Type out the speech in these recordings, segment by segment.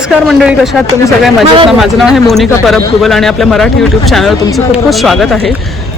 नमस्कार मंडळी कशा आहात? तुम्ही सगळे मजेत ना? माझं नाव आहे मोनिका परब कुबल आणि आपल्या मराठी यूट्यूब चॅनलवर तुमचं खूप खूप स्वागत आहे.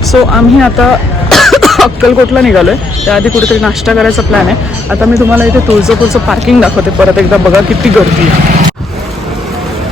सो आम्ही आता अक्कलकोटला निघालो आहे त्याआधी कुठेतरी नाश्ता करायचा प्लॅन आहे. आता मी तुम्हाला इथे तुळजापूरचं पार्किंग दाखवते. परत एकदा बघा किती गर्दी आहे.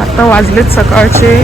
आता वाजलेत सकाळचे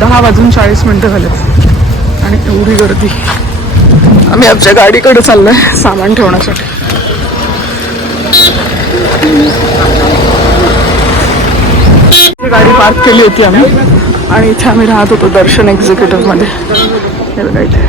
दहा वाजून चाळीस मिनटं झालेत. आणि एवढी गर्दी. आम्ही आमच्या गाडीकडे चाललोय सामान ठेवण्यासाठी. गाडी पार्क केली होती आम्ही. आणि इथे आम्ही राहत होतो दर्शन एक्झिक्युटिव्हमध्ये बघा इथे.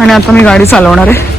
आणि आता मी गाडी चालवणार आहे.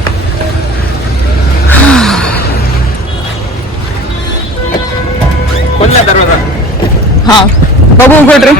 हा बघू उघड रे.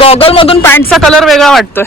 गॉगल मधून पॅन्टचा कलर वेगळा वाटतोय.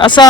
असा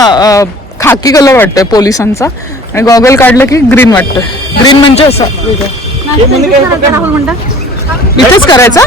खाकी कलर वाटतोय पोलिसांचा. आणि गॉगल काढलं की ग्रीन वाटतोय. ग्रीन म्हणजे असा. इथेच करायचा?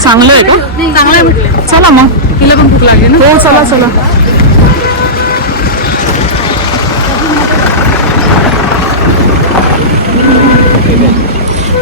चांगलं आहे का? चला मग. तिला पण भूक लागेल हो चला चला.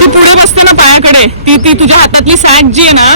ती पुढे बसते ना पायाकडे. ती ती तुझ्या हातातली सॅक जी आहे ना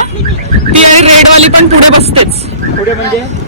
ती रेड वाली पण पुढे बसतेच. पुढे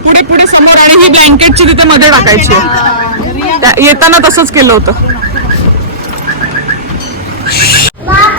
पुढे समोर आणि ही ब्लँकेटची तिथे मध्ये टाकायची येताना तसंच केलं होतं.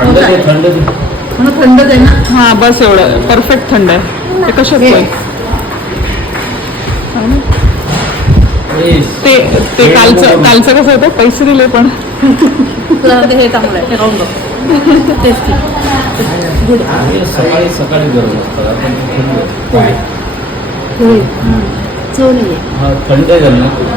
थंड आहे. ना? हा बस एवढं. परफेक्ट थंड आहे. ते कशात आहे? ते ते कालचं कालचं कसं होतं? पैसे दिले पण. हे चांगलं आहे. सकाळी सकाळी गरम असतात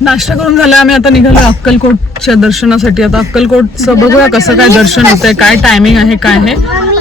नाश्ता करून झाला आम्ही आता निघालो अक्कलकोटच्या दर्शनासाठी. आता अक्कलकोटचं बघूया कसं काय दर्शन होतंय काय टायमिंग आहे काय आहे.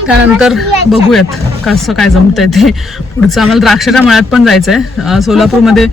त्यानंतर बघूयात कसं काय जमतंय ते. पुढचं आम्हाला द्राक्षाच्या मळ्यात पण जायचंय. अं, सोलापूरमध्ये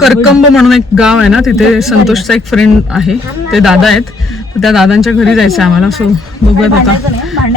करकंब म्हणून एक गाव आहे ना तिथे संतोषचा एक फ्रेंड आहे. ते दादा आहेत. तर त्या दादांच्या घरी जायचं आहे आम्हाला सो बघूयात आता.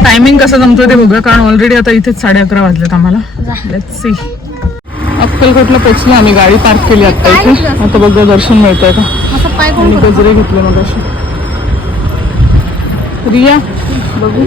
टायमिंग कसं जमतोय ते बघूया कारण ऑलरेडी आता इथेच साडे अकरा वाजलेत आम्हाला. लेट्स सी अक्कलकोटला पोचलो आम्ही गाडी पार्क केली आता इथे. आता बघा दर्शन मिळतंय का. आणि गजरे घेतले मग असे रिया बघू.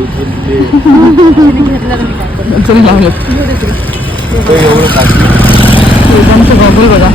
गजरे लावलेत. गॉगल बघा.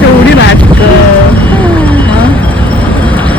केवढी नाटक?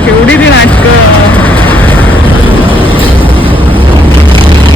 केवढी ती नाटक?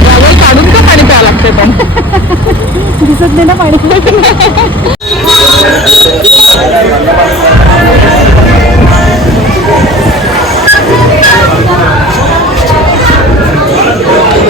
गॉगल काढून का पाणी प्यावं लागते पण? दिसत नाही ना पाणी.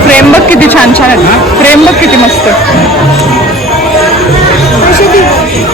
फ्रेम बघ किती छान छान आहेत. फ्रेम बघ किती मस्त.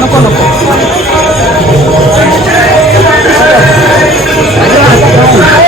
नको नको. Thank you.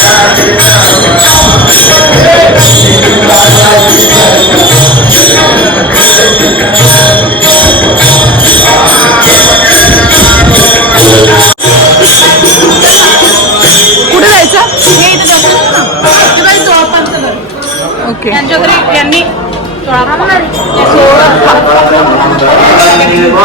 यांनी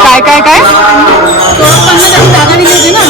काय काय काय? जागा दिली होती ना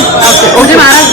ओके महाराज.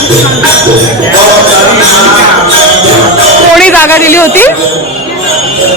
कोणी जागा दिली होती?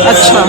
अच्छा.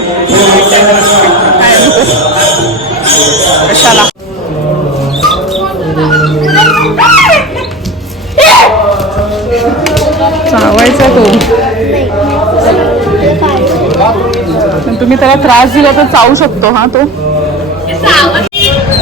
त्याला त्रास दिला तर चावू शकतो हा तो.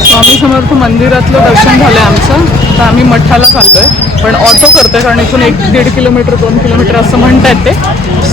स्वामी समर्थ मंदिरातलं दर्शन झालंय आमचं. तर आम्ही मठाला चाललोय. पण ऑटो करतोय कारण इथून एक दीड किलोमीटर दोन किलोमीटर असं म्हणतायत ते.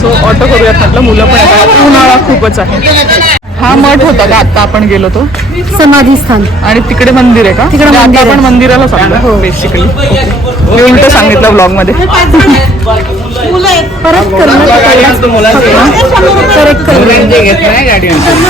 सो ऑटो करूयात म्हटलं. मुलं पण येतात. उन्हाळा खूपच आहे. हा मठ होता का? आता आपण गेलो तो. समाधी स्थान आणि तिकडे मंदिर आहे का? तिकडे म्हणजे आपण. मंदिराला चाललो बेसिकली मी उलट सांगितलं ब्लॉगमध्ये. परत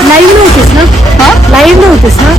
लाईव्ह नव्हतीस ना? हा? लाईव्ह नव्हतीस ना?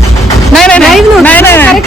नाही नाही नाही. लाईव्ह नाही.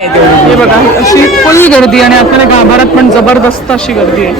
हे बघा अशी फुल गर्दी आणि आपल्याला गाभारात पण जबरदस्त अशी गर्दी आहे.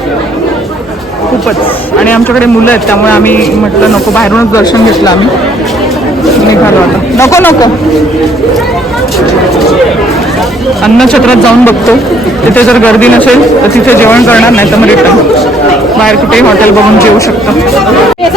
खूपच. आणि आमच्याकडे मुलं आहेत त्यामुळे आम्ही म्हटलं नको बाहेरूनच दर्शन घेतलं आम्ही. निघालो आता. नको नको. अन्नछत्रात जाऊन बघतो. तिथे जर गर्दी नसेल तर तिथे जेवण करणार नाही तर मग रिटर्न बाहेर कुठेही हॉटेल बघून जेवू शकतो.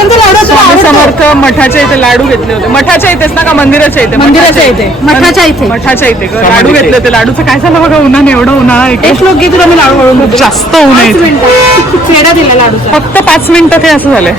लाडू? समर्थ मठाच्या इथे लाडू घेतले होते. मठाच्या इथेच ना का? मंदिराच्या इथे? मंदिराच्या इथे. मठाच्या इथे. मठाच्या इथे. लाडू घेतले होते. लाडूचं काय झालं बघा? उन्हाने एवढं उन्हाळा. एक श्लोक घे तुला मी लाडू वळून. जास्त पेढा दिला लाडूचा. फक्त पाच मिनिटं ते असं झालंय.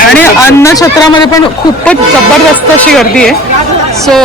आणि अन्नछत्रामध्ये पण खूपच जबरदस्त अशी गर्दी आहे. सो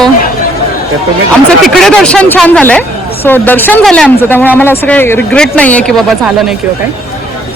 आमचं तिकडे दर्शन छान झालंय. सो दर्शन झालंय आमचं त्यामुळे आम्हाला असं काही रिग्रेट नाहीये की बाबा झालं नाही किंवा काय.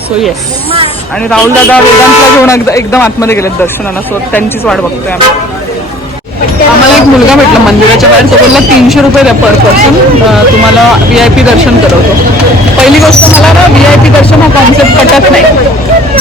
सो येस आणि राहुल दादा वेदांतला घेऊन एकदा- एकदम आतमध्ये गेलेत दर्शनाला सो त्यांचीच वाट बघतोय आम्ही. आम्हाला एक मुलगा भेटला मंदिराच्या बाहेर तो बोलला तीनशे रुपये द्या पर पर्सन तुम्हाला व्ही आय पी दर्शन करवतो. पहिली गोष्ट मला ना व्ही आय पी दर्शन हा कॉन्सेप्ट पटत नाही.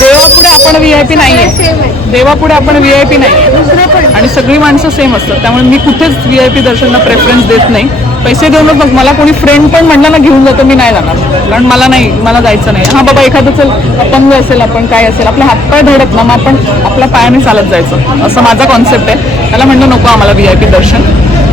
देवापुढे आपण व्ही आय पी नाही आहे. देवापुढे आपण व्ही आय पी नाही आहे. आणि सगळी माणसं सेम असतात. त्यामुळे मी कुठेच व्ही आय पी दर्शनला प्रेफरन्स देत नाही. पैसे देऊनच मग मला कोणी फ्रेंड पण म्हणलं ना घेऊन जातो मी नाही जाणार. कारण मला नाही मला जायचं नाही. हा बाबा एखादं चल अपंग असेल आपण काय असेल आपले हातपाय धडत ना मग आपण आपल्या पायाने चालत जायचं. असं माझा कॉन्सेप्ट आहे. त्याला म्हणलं नको आम्हाला व्ही आय पी दर्शन.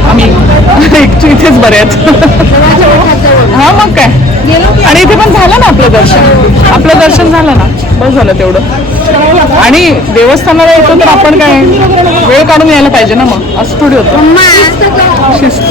आम्ही इथे- इथेच बरे आहेत. पण झालं ना आपलं दर्शन? आपलं दर्शन झालं ना? बस झालं तेवढं. आणि देवस्थानाला येतो तर आपण काय? वेळ काढून यायला पाहिजे ना मग. असं थोडी होतं. शिस्त.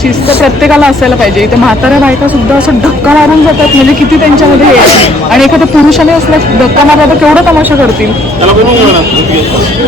शिस्त प्रत्येकाला असायला पाहिजे. इथे म्हाताऱ्या बायका सुद्धा असं धक्का मारून जातात. म्हणजे किती त्यांच्यामध्ये आहे. आणि एखाद्या पुरुषाने असल्या धक्का मारला तर केवढा तमाशा करतील?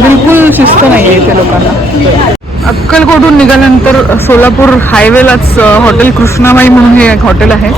बिलकुल शिस्त नाही आहे इथे लोकांना. अक्कलकोटून निघाल्यानंतर सोलापूर हायवेलाच हॉटेल कृष्णाबाई म्हणून हे एक हॉटेल आहे.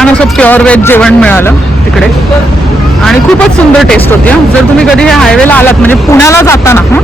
छान असं प्युअर व्हेज जेवण मिळालं तिकडे. आणि खूपच सुंदर टेस्ट होती हं. जर तुम्ही कधी हायवेला आलात म्हणजे पुण्याला जाताना हां.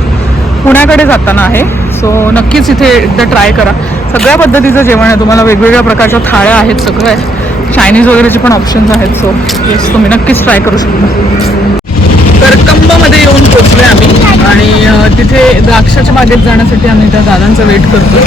पुण्याकडे जाताना आहे. सो नक्कीच इथे एकदा ट्राय करा. सगळ्या पद्धतीचं जेवण आहे. तुम्हाला वेगवेगळ्या प्रकारच्या थाळ्या आहेत सगळं आहे. चायनीज वगैरेचे पण ऑप्शन्स आहेत सो येस तुम्ही नक्कीच ट्राय करू शकता. तर कंबमध्ये येऊन आहे आम्ही. आणि तिथे द्राक्षाच्या बागेत जाण्यासाठी आम्ही त्या दादांचा वेट करतो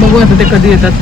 बघू आता ते कधी येतात.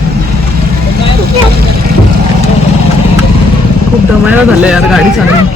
खूप दमायला झालं यार गाडी चालवून.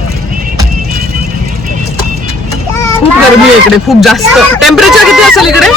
खूप गर्दी आहे इकडे खूप जास्त. टेम्परेचर किती असेल इकडे?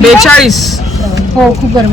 बेचाळीस. हो खूप गरम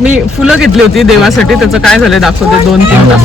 मी फुलं घेतली होती देवासाठी त्याचं काय झालंय दाखवते दोन तीन तास